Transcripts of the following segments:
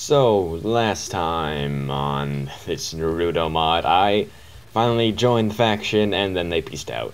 So, last time on this Naruto mod, I finally joined the faction and then they pieced out.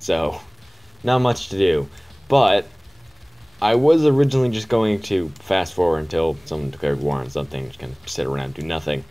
So, not much to do. But, I was originally just going to fast forward until someone declared war on something, just kind of sit around do nothing.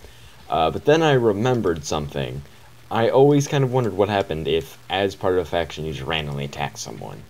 Uh, but then I remembered something. I always kind of wondered what happened if, as part of a faction, you just randomly attack someone.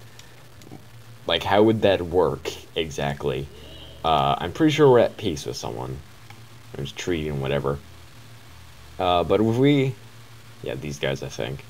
Like, how would that work exactly? Uh, I'm pretty sure we're at peace with someone. There's treaty and whatever. Uh, but if we... Yeah, these guys, I think.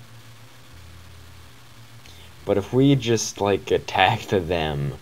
But if we just, like, attacked them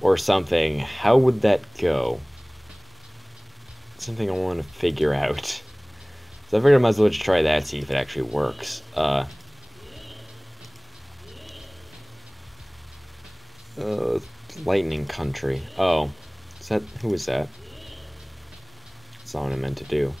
or something, how would that go? something I want to figure out. So I figured I might as well just try that, see if it actually works. Uh, uh, lightning country. Oh, is that who is that? That's not what I meant to do.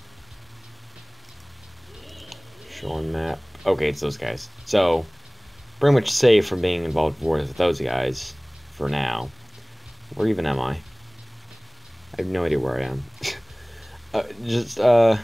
Showing map. Okay, it's those guys. So, pretty much safe from being involved with those guys for now. Where even am I? I have no idea where I am. uh, just uh,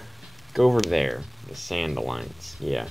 go over there. The sand alliance. Yeah.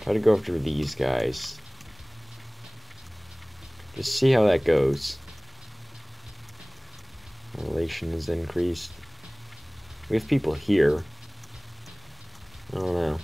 Try to go after these guys. Just see how that goes. Relation is increased. We have people here. I don't know.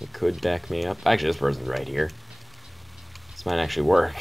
They could back me up. Actually, this person's right here. This might actually work.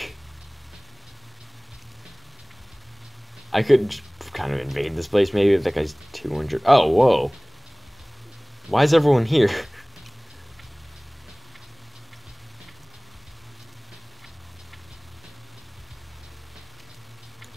I could kind of invade this place maybe if that guy's 200. Oh, whoa. Why is everyone here?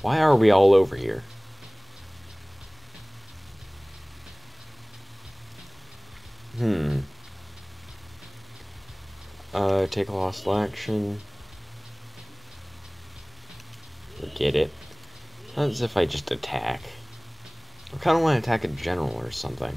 Why are we all over here? Hmm. Uh, take a hostile action. Forget it. As if I just attack. I kind of want to attack a general or something.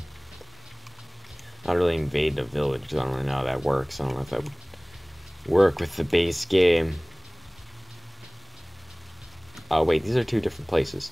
Not really invade the village. I don't really know how that works. I don't know if that would work with the base game. Oh, wait, these are two different places.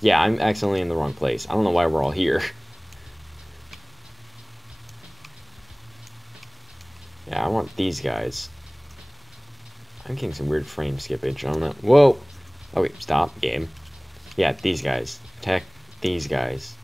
Yeah, I'm accidentally in the wrong place. I don't know why we're all here. Yeah, I want these guys. I'm getting some weird frame skippage. I don't. Whoa! Oh, wait, stop, game. Yeah, these guys. Attack these guys.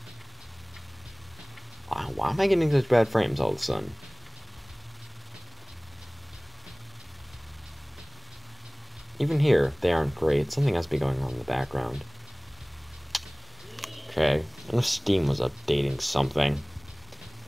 Why am I getting such bad frames all of a sudden? Even here, they aren't great. Something has to be going on in the background. Okay, I know Steam was updating something.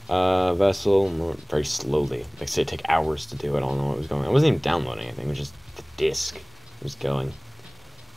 Uh, Vessel, very slowly. Like I said, it take hours to do it. I don't know what was going on. I wasn't even downloading anything. It was just the disk was going.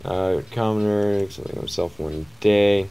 Uh, commoner, something himself one day.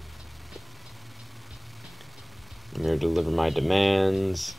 I'm here to deliver my demands.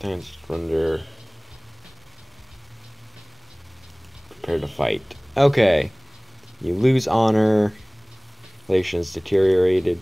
Thanks, render. Prepare to fight. Okay. You lose honor. Relations deteriorated.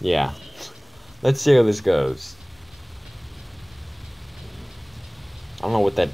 Yeah. Let's see how this goes. I don't know what that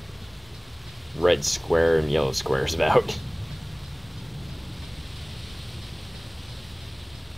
red square and yellow square is about.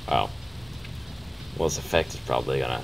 Oh. Well, this effect is probably gonna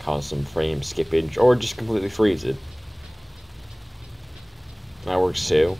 cause some frame skippage, or just completely freeze it. That works too.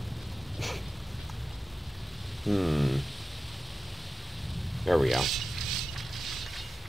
Hmm. There we go.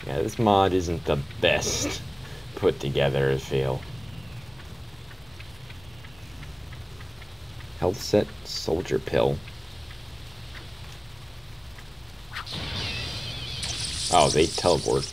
Yeah, this mod isn't the best put together, I feel. Health set, soldier pill. Oh, they teleport.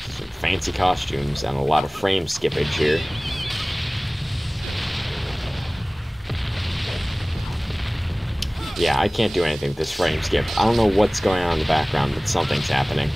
Some fancy costumes and a lot of frame skippage here. Yeah, I can't do anything with this frame skip. I don't know what's going on in the background, but something's happening.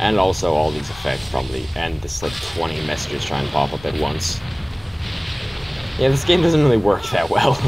And also all these effects probably, and this like 20 messages trying to pop up at once. Yeah, this game doesn't really work that well.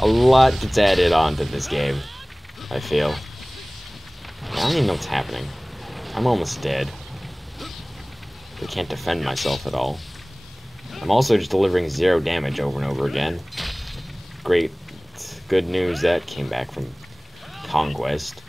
a lot gets added on to this game, I feel. I don't even know what's happening. I'm almost dead. I can't defend myself at all. I'm also just delivering zero damage over and over again. Great good news that came back from Conquest,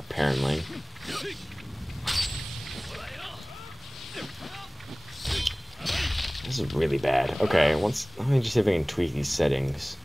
apparently. This is really bad. Okay, once let me just see if I can tweak these settings.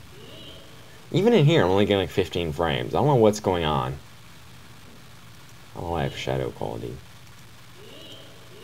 Even in here, I'm only getting like 15 frames. I don't know what's going on. Why I have shadow quality.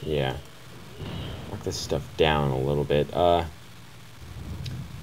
Yeah. Lock this stuff down a little bit. Uh,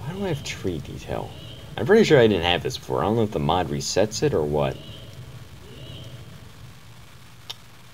why do I have tree detail? I'm pretty sure I didn't have this before. I don't know if the mod resets it or what.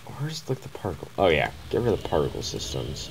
Where's like the particle? Oh yeah, get rid of the particle systems.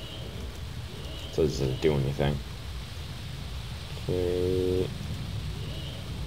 So this doesn't do anything. Okay.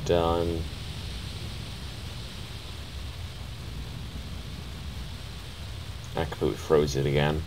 Done. I completely froze it again.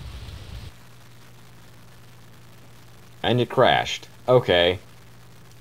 And it crashed. Okay.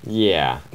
Yeah.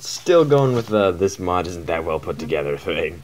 Still going with the this mod isn't that well put together thing.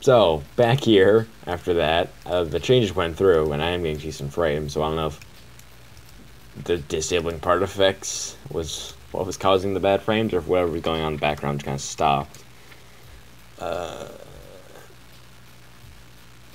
So, back here, after that, uh, the changes went through, and I am getting decent frames, so I don't know if the disabling part effects was what was causing the bad frames, or if whatever was going on in the background just kind of stopped. Uh,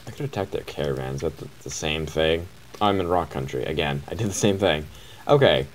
I could attack their caravans. That's the, the same thing. I'm in rock country again. I did the same thing. Okay.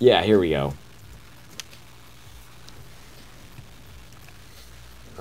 Yeah, here we go.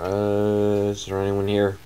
Uh, is there anyone here?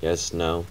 Yes, no.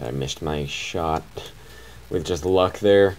I missed my shot with just luck there.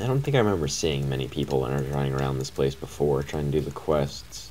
I don't think I remember seeing many people when I was running around this place before trying to do the quests.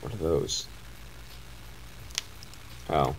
What are those? Oh.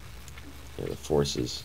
Yeah, the forces.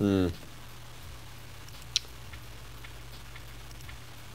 Hmm.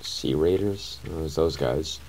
Sea Raiders? Oh, was those guys.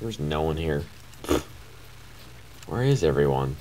There's no one here. Where is everyone?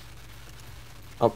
Oh.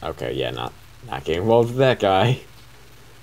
Okay, yeah, not not getting involved with that guy.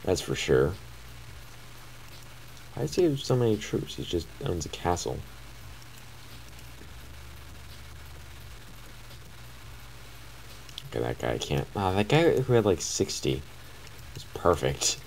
That's for sure. He have so many troops? He just owns a castle. That guy can't. Oh, that guy who had like 60 was perfect.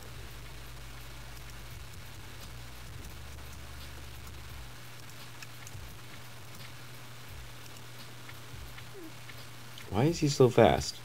Why is he so fast?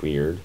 Weird.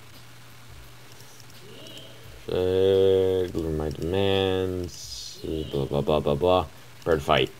Uh, my demands. Blah blah blah blah blah. Bird fight.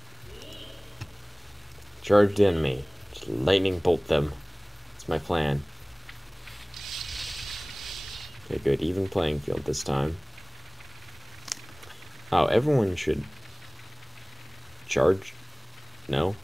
Charge the enemy. Just lightning bolt them. That's my plan. Okay, good. Even playing field this time. Oh, everyone should charge no?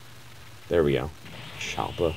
There we go. Shalpa.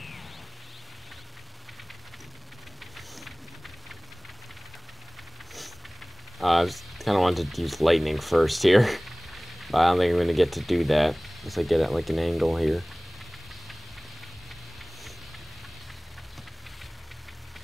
Uh, I kind of wanted to use lightning first here. but I don't think I'm going to get to do that. Unless I get at like an angle here.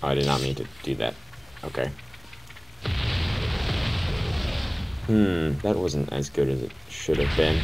Oh, I did not mean to do that. Okay. Hmm, that wasn't as good as it should have been.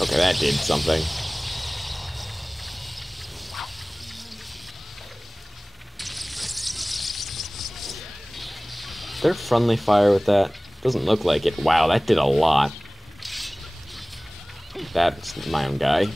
Okay, that did something. They're friendly fire with that. Doesn't look like it. Wow, that did a lot. That's my own guy.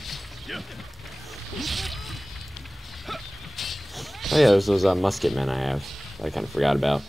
Oh yeah, there's those uh, musket men I have. I kind of forgot about.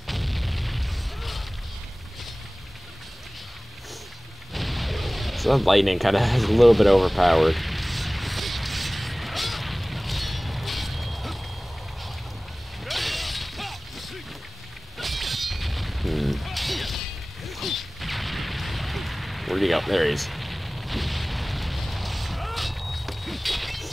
So that lightning kind of is a little bit overpowered. Hmm. Where'd he go? There he is.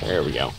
There we go.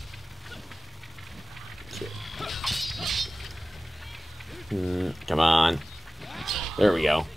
Hmm, come on. There we go.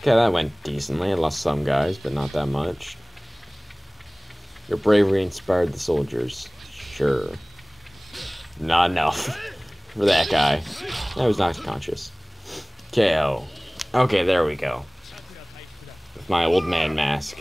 Okay, that went decently. I lost some guys, but not that much. Your bravery inspired the soldiers. Sure. Not enough. for that guy. That was not conscious. KO. Okay, there we go. With my old man mask.